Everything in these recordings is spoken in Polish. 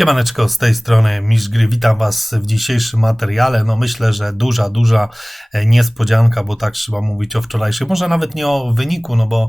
Siemaneczko, z tej strony Misz Gry, witam Was w dzisiejszym materiale. No myślę, że duża, duża e, niespodzianka, bo tak trzeba mówić o wczorajszym, może nawet nie o wyniku, no bo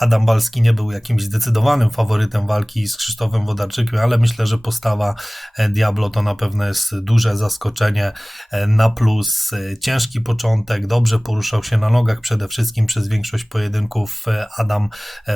Adam Balski nie był jakimś zdecydowanym faworytem walki z Krzysztofem Wodarczykiem, ale myślę, że postawa e, Diablo to na pewno jest duże zaskoczenie e, na plus. Ciężki początek, dobrze poruszał się na nogach, przede wszystkim przez większość pojedynków Adam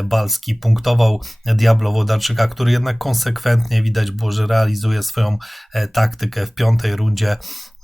Balski punktował Diablo Wodarczyka, który jednak konsekwentnie widać było, że realizuje swoją e, taktykę w piątej rundzie Mm,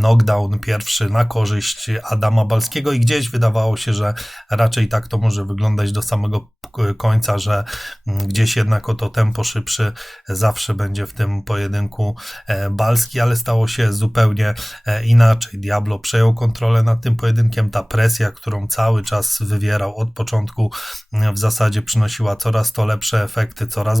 knockdown pierwszy na korzyść Adama Balskiego i gdzieś wydawało się, że raczej tak to może wyglądać do samego końca, że mm, gdzieś jednak o to tempo szybszy zawsze będzie w tym pojedynku e, Balski, ale stało się zupełnie e, inaczej. Diablo przejął kontrolę nad tym pojedynkiem, ta presja, którą cały czas wywierał od początku mm, w zasadzie przynosiła coraz to lepsze efekty, coraz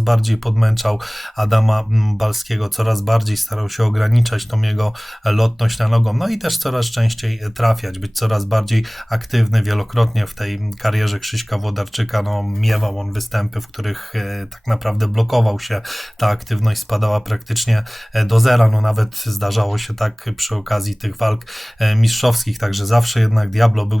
bardziej podmęczał Adama Balskiego, coraz bardziej starał się ograniczać tą jego lotność na nogą, no i też coraz częściej trafiać, być coraz bardziej aktywny. Wielokrotnie w tej karierze Krzyśka Wodarczyka no, miewał on występy, w których e, tak naprawdę blokował się. Ta aktywność spadała praktycznie e, do zera. No nawet zdarzało się tak przy okazji tych walk e, mistrzowskich, także zawsze jednak Diablo był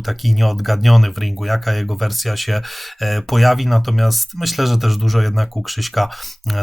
taki nieodgadniony w ringu, jaka jego wersja się pojawi. Natomiast myślę, że też dużo jednak u Krzyśka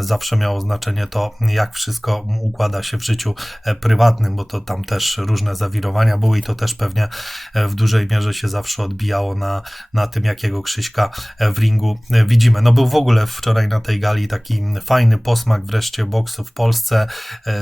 zawsze miało znaczenie to, jak wszystko układa się w życiu prywatnym, bo to tam też różne zawirowania były i to też pewnie e, w dużej mierze się zawsze odbijało na, na tym, jakiego Krzyśka e, w ringu e, widzimy. No był w ogóle wczoraj na tej gali taki fajny posmak wreszcie boksu w Polsce.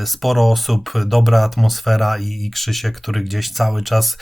Sporo osób, dobra atmosfera i, i Krzysiek, który gdzieś cały czas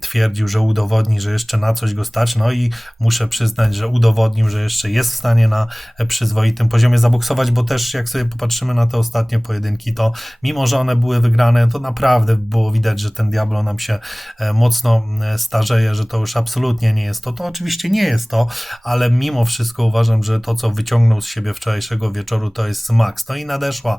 twierdził, że udowodni, że jeszcze na coś go stać. No i muszę przyznać, że udowodnił, że jeszcze jest w stanie na przyzwoitym poziomie zaboksować, bo też jak sobie popatrzymy na te ostatnie pojedynki, to mimo, że one były wygrane, to naprawdę naprawdę było widać, że ten Diablo nam się e, mocno e, starzeje, że to już absolutnie nie jest to. To oczywiście nie jest to, ale mimo wszystko uważam, że to, co wyciągnął z siebie wczorajszego wieczoru, to jest max. No i nadeszła.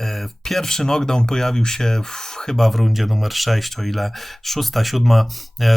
E, pierwszy knockdown pojawił się w, chyba w rundzie numer 6, o ile szósta, siódma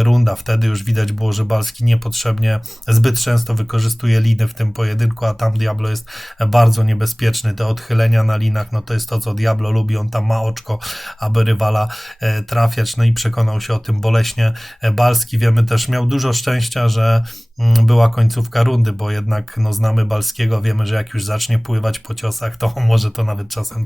runda. Wtedy już widać było, że Balski niepotrzebnie zbyt często wykorzystuje liny w tym pojedynku, a tam Diablo jest bardzo niebezpieczny. Te odchylenia na linach, no to jest to, co Diablo lubi. On tam ma oczko, aby rywala E, trafiać, no i przekonał się o tym boleśnie e, Balski. Wiemy też, miał dużo szczęścia, że była końcówka rundy, bo jednak no, znamy Balskiego, wiemy, że jak już zacznie pływać po ciosach, to może to nawet czasem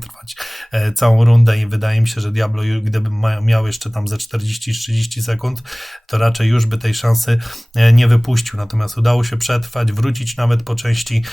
trwać e, całą rundę i wydaje mi się, że Diablo, gdyby miał jeszcze tam ze 40-30 sekund, to raczej już by tej szansy nie wypuścił. Natomiast udało się przetrwać, wrócić nawet po części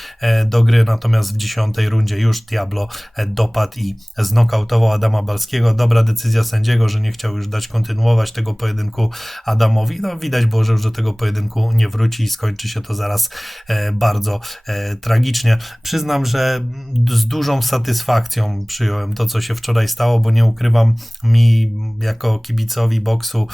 do gry, natomiast w dziesiątej rundzie już Diablo dopadł i znokautował Adama Balskiego. Dobra decyzja sędziego, że nie chciał już dać kontynuować tego pojedynku Adamowi. No widać było, że już do tego pojedynku nie wróci skończy się to zaraz e, bardzo e, tragicznie. Przyznam, że z dużą satysfakcją przyjąłem to, co się wczoraj stało, bo nie ukrywam mi jako kibicowi boksu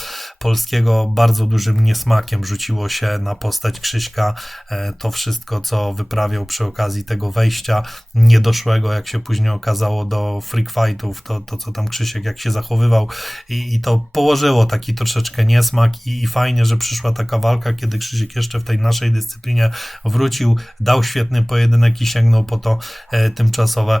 polskiego bardzo dużym niesmakiem rzuciło się na postać Krzyśka e, to wszystko, co wyprawiał przy okazji tego wejścia niedoszłego, jak się później okazało, do freak fightów, to, to co tam Krzysiek, jak się zachowywał i, i to położyło taki troszeczkę niesmak i, i fajnie, że przyszła taka walka, kiedy Krzysiek jeszcze w tej naszej dyscyplinie wrócił, dał świetny pojedynek i sięgnął po to e, tymczasowe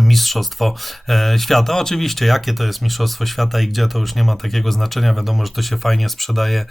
Mistrzostwo e, Świata. Oczywiście, jakie to jest Mistrzostwo Świata i gdzie to już nie ma takiego znaczenia. Wiadomo, że to się fajnie sprzedaje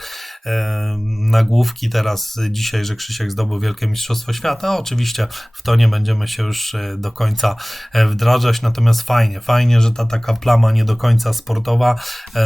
e, nagłówki teraz, dzisiaj, że Krzysiek zdobył Wielkie Mistrzostwo Świata. Oczywiście w to nie będziemy się już e, do końca wdrażać, natomiast fajnie, fajnie, że ta taka plama nie do końca sportowa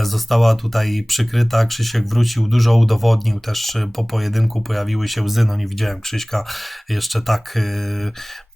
została tutaj przykryta. Krzysiek wrócił, dużo udowodnił też po pojedynku, pojawiły się łzy. No nie widziałem Krzyśka jeszcze tak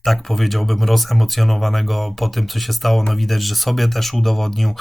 tak powiedziałbym, rozemocjonowanego po tym, co się stało. No widać, że sobie też udowodnił,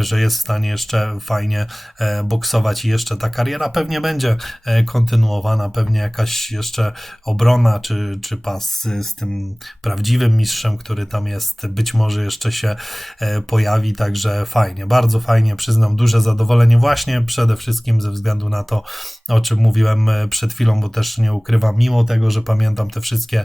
że jest w stanie jeszcze fajnie e, boksować i jeszcze ta kariera pewnie będzie e, kontynuowana, pewnie jakaś jeszcze obrona, czy, czy pas z tym prawdziwym mistrzem, który tam jest, być może jeszcze się e, pojawi, także fajnie, bardzo fajnie, przyznam duże zadowolenie właśnie przede wszystkim ze względu na to, o czym mówiłem przed chwilą, bo też nie ukrywam, mimo tego, że pamiętam te wszystkie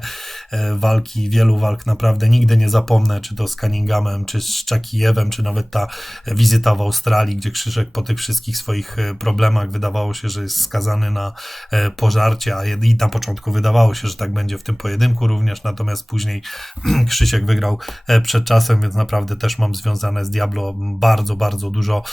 walki i wielu walk naprawdę nigdy nie zapomnę, czy to z Cunninghamem, czy z Czakijewem, czy nawet ta wizyta w Australii, gdzie Krzyszek po tych wszystkich swoich e, problemach wydawało się, że jest skazany na e, pożarcie, a i na początku wydawało się, że tak będzie w tym pojedynku również, natomiast później Krzysiek wygrał e, przed czasem, więc naprawdę też mam związane z Diablo bardzo, bardzo dużo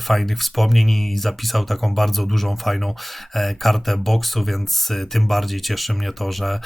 fajnych wspomnień i zapisał taką bardzo dużą, fajną kartę boksu, więc tym bardziej cieszy mnie to, że,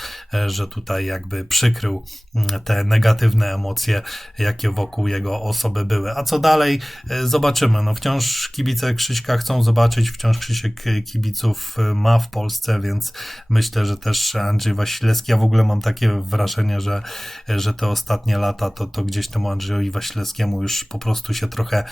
że tutaj jakby przykrył mm, te negatywne emocje, jakie wokół jego osoby były. A co dalej? Zobaczymy. No wciąż kibice Krzyśka chcą zobaczyć, wciąż Krzysiek kibiców ma w Polsce, więc myślę, że też Andrzej Wasilewski, ja w ogóle mam takie wrażenie, że, że te ostatnie lata to, to gdzieś temu Andrzejowi Wasilewskiemu już po prostu się trochę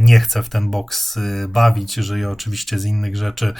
nie chce w ten boks bawić, żyje oczywiście z innych rzeczy,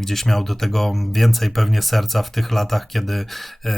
gdzieś miał do tego więcej pewnie serca w tych latach, kiedy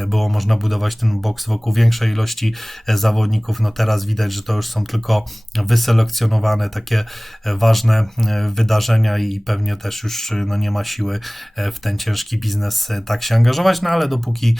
było można budować ten boks wokół większej ilości zawodników, no teraz widać, że to już są tylko wyselekcjonowane takie ważne wydarzenia i pewnie też już no, nie ma siły w ten ciężki biznes tak się angażować, no ale dopóki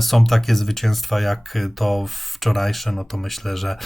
są takie zwycięstwa jak to wczorajsze, no to myślę, że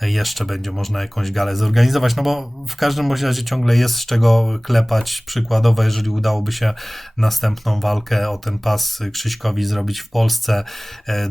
jeszcze będzie można jakąś galę zorganizować, no bo w każdym razie ciągle jest z czego klepać. Przykładowo, jeżeli udałoby się następną walkę o ten pas Krzyśkowi zrobić w Polsce, e,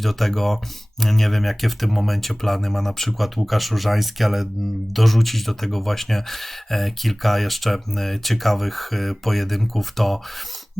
do tego nie wiem, jakie w tym momencie plany ma na przykład Łukasz Różański, ale dorzucić do tego właśnie e, kilka jeszcze e, ciekawych pojedynków, to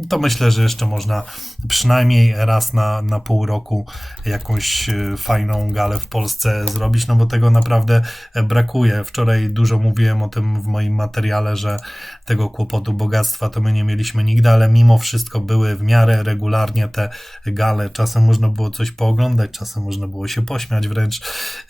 to myślę, że jeszcze można przynajmniej raz na, na pół roku jakąś e, fajną galę w Polsce zrobić, no bo tego naprawdę brakuje. Wczoraj dużo mówiłem o tym w moim materiale, że tego kłopotu bogactwa to my nie mieliśmy nigdy, ale mimo wszystko były w miarę regularnie te gale. Czasem można było coś pooglądać, czasem można było się pośmiać wręcz,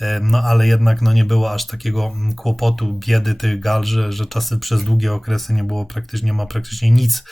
e, no ale jednak no, nie było aż takiego kłopotu, biedy tych gal, że, że czasy przez długie okresy nie było praktycznie, nie ma praktycznie nic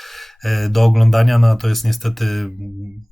do oglądania, no to jest niestety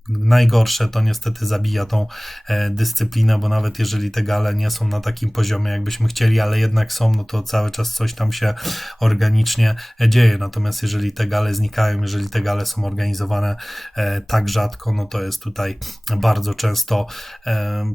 najgorsze, to niestety zabija tą e, dyscyplinę, bo nawet jeżeli te gale nie są na takim poziomie, jakbyśmy chcieli, ale jednak są, no to cały czas coś tam się organicznie dzieje. Natomiast jeżeli te gale znikają, jeżeli te gale są organizowane e, tak rzadko, no to jest tutaj bardzo często,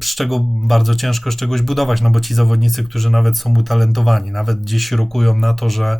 z czego bardzo ciężko z czegoś budować, no bo ci zawodnicy, którzy nawet są utalentowani, nawet gdzieś rokują na to, że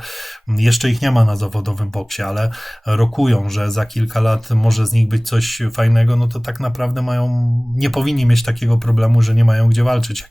jeszcze ich nie ma na zawodowym boksie, ale rokują że za kilka lat może z nich być coś fajnego, no to tak naprawdę mają, nie powinni mieć takiego problemu, że nie mają gdzie walczyć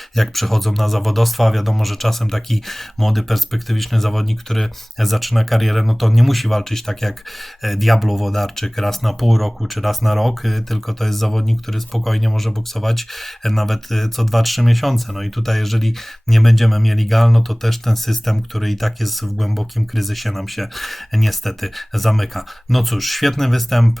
jak przechodzą na zawodostwa. Wiadomo, że czasem taki młody, perspektywiczny zawodnik, który zaczyna karierę, no to nie musi walczyć tak jak e, Diablo Wodarczyk raz na pół roku czy raz na rok, e, tylko to jest zawodnik, który spokojnie może boksować e, nawet co 2-3 miesiące. No i tutaj, jeżeli nie będziemy mieli gal, no to też ten system, który i tak jest w głębokim kryzysie, nam się niestety zamyka. No cóż, świetny występ,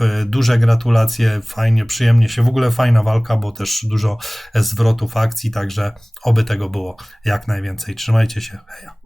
duże gratulacje, fajnie, przyjemnie się, w ogóle fajna walka, bo też dużo zwrotów akcji, także oby tego było jak najwięcej. Trzymajcie się. Heja.